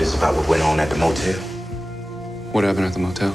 this about what went on at the motel? What happened at the motel?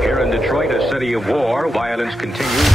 Here in Detroit, a city of war, violence continues.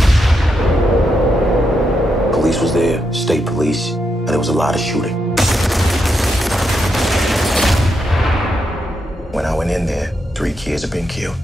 Police was there, state police, and there was a lot of shooting. When I went in there, three kids have been killed.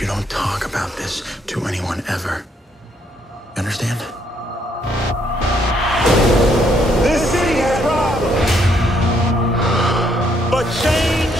You don't talk about this to anyone ever. You understand? Change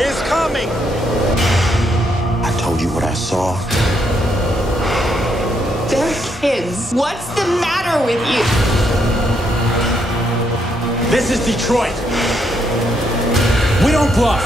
is coming. I told you what I saw. They're kids. What's the matter with you? This is Detroit. We don't bluff.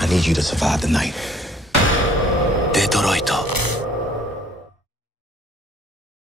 I need you to survive the night.